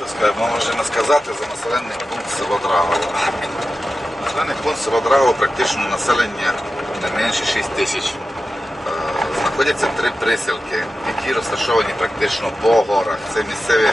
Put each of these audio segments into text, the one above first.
Що сказати, можемо сказати за населений пункт Драгово. Населений пункт Драгово практично населення не менше 6 тисяч. Е, Знаходяться три присілки, які розташовані практично по горах. Це місцеві,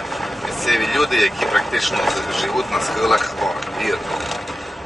місцеві люди, які практично живуть на схилах гор. гір.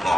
Ну,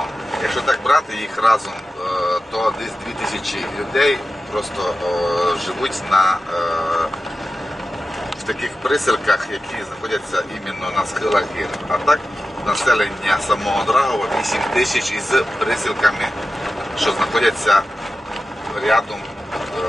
якщо так брати їх разом, е, то десь 2 тисячі людей просто е, живуть на в таких приселках, які знаходяться іменно на схилах гір. А так населення самого Драгова 8 тисяч із приселками, що знаходяться рядом е,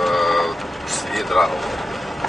в селі Драгово.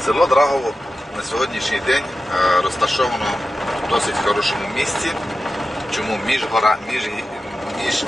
Село Драгово на сьогоднішній день е, розташовано в досить хорошому місці. Чому між гора, між, між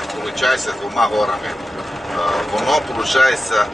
з двома горами. Е, Воно е,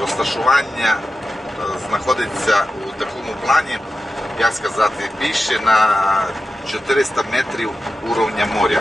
розташування знаходиться у плані, як сказати, більше на 400 метрів уровня моря.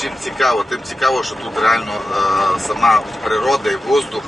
Чим цікаво, тим цікаво, що тут реально е, сама природа і воздух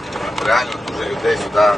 реально дуже людей сюди. Е,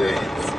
е,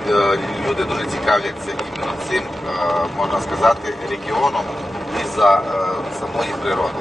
е, люди дуже цікавляться іменно цим, е, можна сказати, регіоном із-за е, самої природи.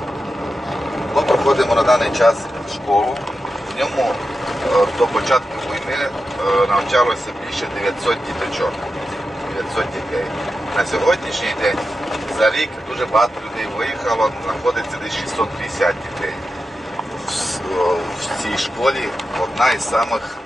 Ми проходимо на даний час школу. В ньому е, до початку війни е, навчалося більше 900 діточок. 900 дітей. На сьогоднішній день за рік дуже багато людей виїхало, знаходиться десь 650 дітей. В, в цій школі одна із самих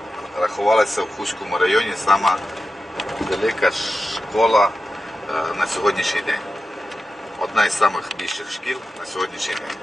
рахувалася в Хуському районі, сама велика школа е, на сьогоднішній день. Одна із самих більших шкіл на сьогоднішній день.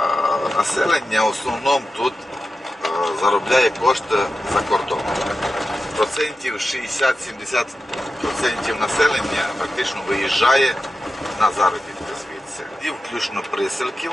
Е, Населення в основному тут е, заробляє кошти за кордоном. Процентів 60-70% населення практично виїжджає на заробітки звідси. І включно приселків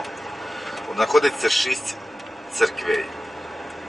знаходиться 6 церквей,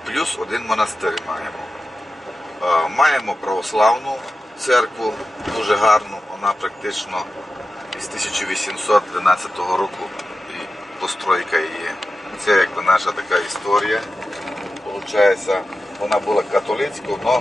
плюс один монастир маємо. Е, Маємо православну церкву, дуже гарну, вона практично із 1812 року і постройка її. Це якби наша така історія. Получається, вона була католицькою, але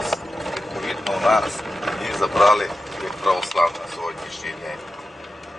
відповідно нас її забрали як православна на сьогоднішній день.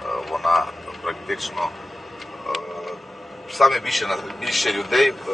Е, Вона практично е, саме більше, більше людей е,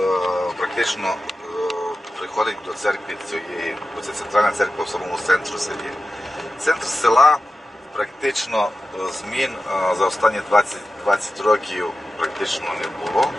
практично приходить до церкви цієї, бо це центральна церква в самому центру селі. Центр села практично змін за останні 20, 20 років практично не було.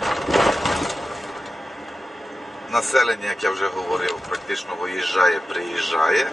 Населення, як я вже говорив, практично виїжджає, приїжджає.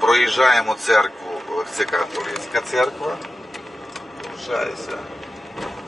Проїжджаємо церкву, е, це католицька церква. Получається.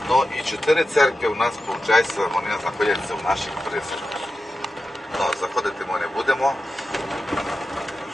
Ну і чотири церкви у нас, виходить, вони знаходяться в наших присадках. Ну, заходити ми не будемо,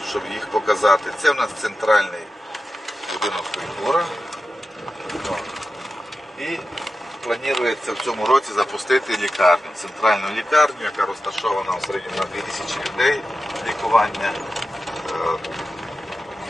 щоб їх показати. Це у нас центральний будинок культури. Ну, І планується в цьому році запустити лікарню, центральну лікарню, яка розташована в середньому на 2000 людей лікування.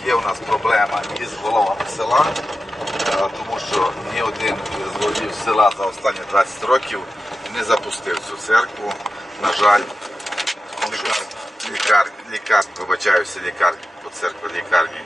Є у нас проблема із головами села, е, тому що ні один із голів села за останні 20 років не запустив цю церкву. На жаль, лікар, лікар, лікар, вибачаюся, лікар по церкві лікарні,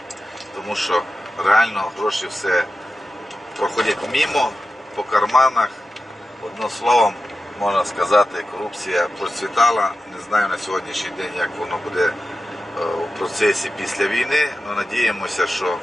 тому що реально гроші все проходять мімо по карманах. Одним словом, можна сказати, корупція процвітала. Не знаю на сьогоднішній день, як воно буде е, у процесі після війни. але надіємося, що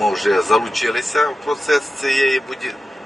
ми вже залучилися в процес цієї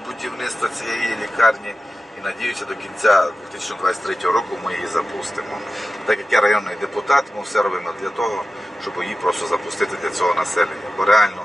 будівництва цієї лікарні. І надіюся, до кінця 2023 року ми її запустимо. Так як я районний депутат, ми все робимо для того, щоб її просто запустити для цього населення. Бо реально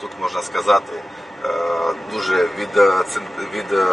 тут можна сказати, е, дуже від, е, від е,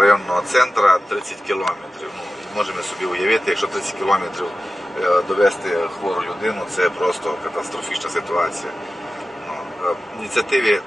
районного центру 30 кілометрів. Ну, можемо собі уявити, якщо 30 кілометрів е, довести хвору людину, це просто катастрофічна ситуація. Ну, е, в ініціативі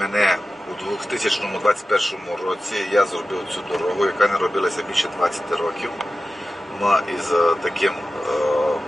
мене у 2021 році я зробив цю дорогу, яка не робилася більше 20 років. Ми із е, таким е,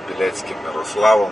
Білецьким Мирославом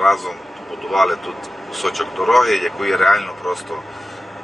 разом будували тут кусочок дороги, якої реально просто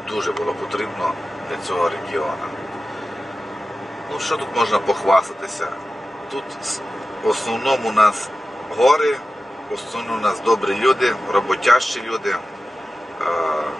дуже було потрібно для цього регіону. Ну, що тут можна похвастатися? Тут в основному у нас гори, в основному у нас добрі люди, роботящі люди, е,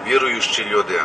віруючі люди.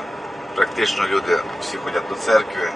Практично люди всі ходять до церкви,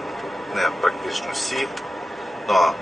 не практично всі. Но,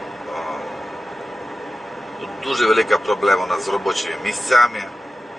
тут дуже велика проблема у нас з робочими місцями.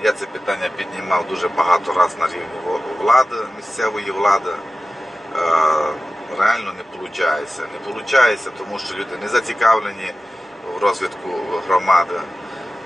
Я це питання піднімав дуже багато разів на рівні влади, місцевої влади. Е, Реально не виходить. Не виходить, тому що люди не зацікавлені в розвитку громади.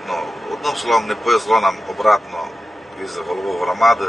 Ну, одним словом, не повезло нам обратно із голову громади,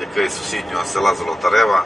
який з сусіднього села Золотарева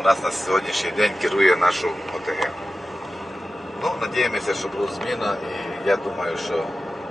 у нас на сьогоднішній день керує нашу ОТГ. Ну, надіємося, що буде зміна, і я думаю, що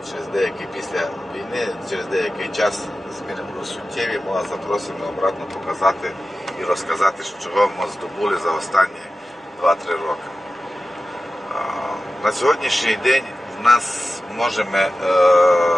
через деякий після війни, через деякий час зміни будуть суттєві. Ми вас запросимо обратно показати і розказати, що чого ми здобули за останні 2-3 роки. На сьогоднішній день в нас можемо е,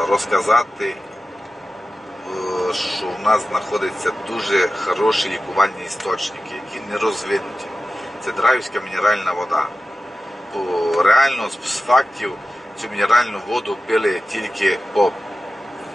розказати, е, що в нас знаходяться дуже хороші лікувальні істочники, які не розвинуті. Це драйвська мінеральна вода. Бо реально з фактів цю мінеральну воду пили тільки по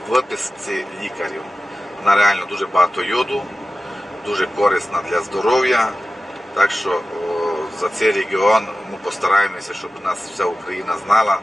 виписці лікарів. Вона реально дуже багато йоду, дуже корисна для здоров'я. Так що о, за цей регіон ми постараємося, щоб нас вся Україна знала.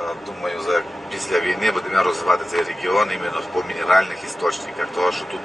Е, Думаю, за після війни будемо розвивати цей регіон іменно по мінеральних істочниках, тому що тут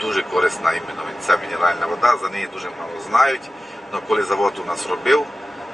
дуже корисна іменно ця мінеральна вода, за неї дуже мало знають. Але коли завод у нас робив,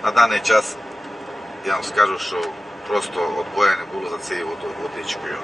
на даний час я вам скажу, що просто отбоя не було за цією водичкою.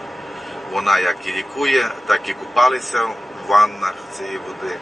Вона як і лікує, так і купалися в ваннах цієї води.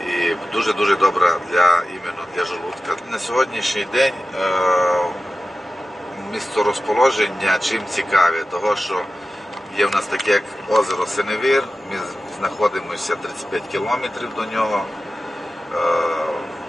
І дуже-дуже добра для іменно для желудка. На сьогоднішній день е, місто розположення чим цікаве, того що є в нас таке як озеро Синевір, ми знаходимося 35 кілометрів до нього. Е,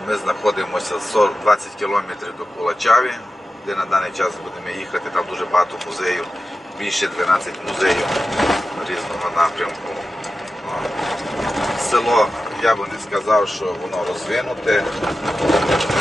Ми знаходимося 40 20 кілометрів до Кулачаві, де на даний час будемо їхати. Там дуже багато музеїв, більше 12 музеїв різного напрямку. Село, я би не сказав, що воно розвинуте,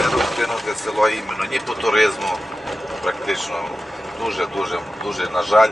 не розвинуте село іменно ні по туризму, практично дуже, дуже, на жаль,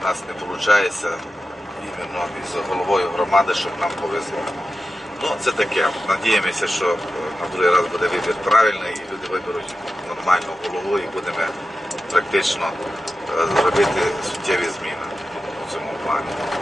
у нас не виходить іменно із головою громади, щоб нам повезло. Ну, це таке. Надіємося, що е, на другий раз буде вибір правильний і люди виберуть нормальну голову і будемо практично е, зробити суттєві зміни у цьому плані.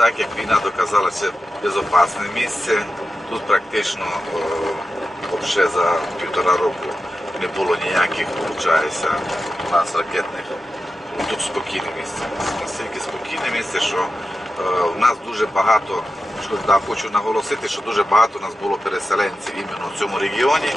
Так як війна доказала, це безпечне місце. Тут практично о, взагалі за півтора року не було ніяких, виходить, у нас ракетних. Тут спокійне місце. Настільки спокійне місце, що е, у нас дуже багато, що, да, хочу наголосити, що дуже багато у нас було переселенців іменно в цьому регіоні.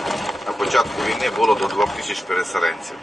На початку війни було до 2 тисяч переселенців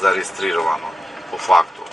зареєстровано по факту.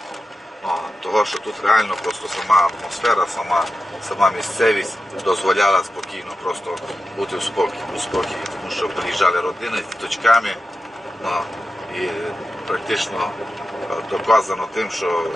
Того, що тут реально просто сама атмосфера, сама, сама місцевість дозволяла спокійно просто бути в спокій, у спокій, тому що приїжджали родини з діточками. Ну, і практично е, доказано тим, що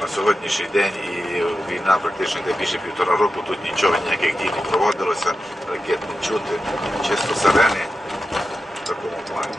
на сьогоднішній день і війна практично йде більше півтора року, тут нічого, ніяких дій не проводилося, ракет не чути, чисто сирени в такому плані.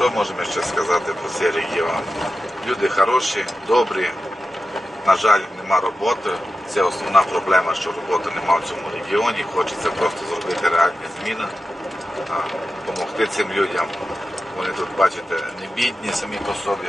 Що можемо ще сказати про цей регіон? Люди хороші, добрі. На жаль, нема роботи. Це основна проблема, що роботи нема в цьому регіоні. Хочеться просто зробити реальні зміни, допомогти цим людям. Вони тут, бачите, не бідні самі по собі.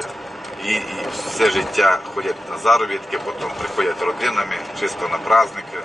І, і все життя ходять на заробітки, потім приходять родинами, чисто на праздники.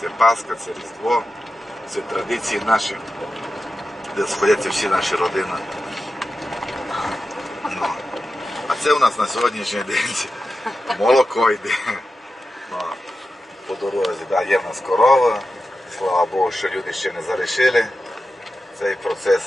Це Пасха, це Різдво, це традиції наші, де сходяться всі наші родини. А це у нас на сьогоднішній день молоко йде. Ну, по дорозі. Да, є в нас корова. Слава Богу, що люди ще не зарішили цей процес.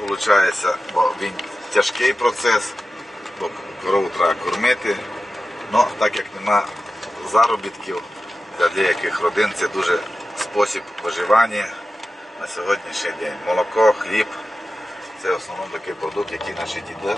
Получається, бо він тяжкий процес, бо корову треба кормити. Ну, так як нема заробітків для деяких родин, це дуже спосіб виживання на сьогоднішній день. Молоко, хліб це в такий продукт, який наші діди,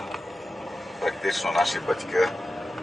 практично наші батьки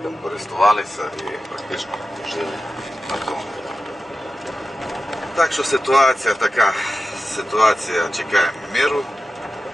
тим користувалися і практично жили на тому. Так що ситуація така, ситуація чекаємо миру,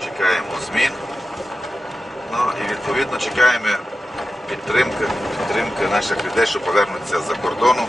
чекаємо змін. Ну і відповідно чекаємо підтримки, підтримки наших людей, що повернуться за кордону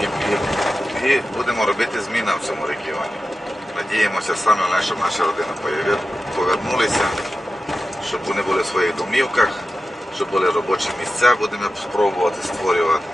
і, і, І будемо робити зміни в цьому регіоні. Надіємося саме головне, щоб наші родини появі- повернулися, щоб вони були в своїх домівках, щоб були робочі місця, будемо спробувати створювати.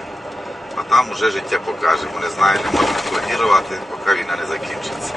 А там вже життя покаже. Не знаємо, не можемо планувати, поки війна не закінчиться.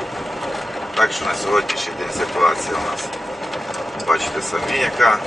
Так що на сьогоднішній день ситуація у нас, бачите самі, яка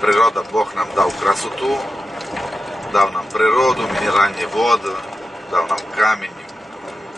природа Бог нам дав красоту, дав нам природу, мінеральні води, дав нам камінь,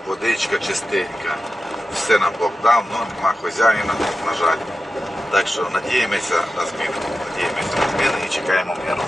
водичка чистенька. Все на дав, але нема хазяїна, на жаль. Так що надіємося на зміну. Надіємося на зміну і чекаємо миру.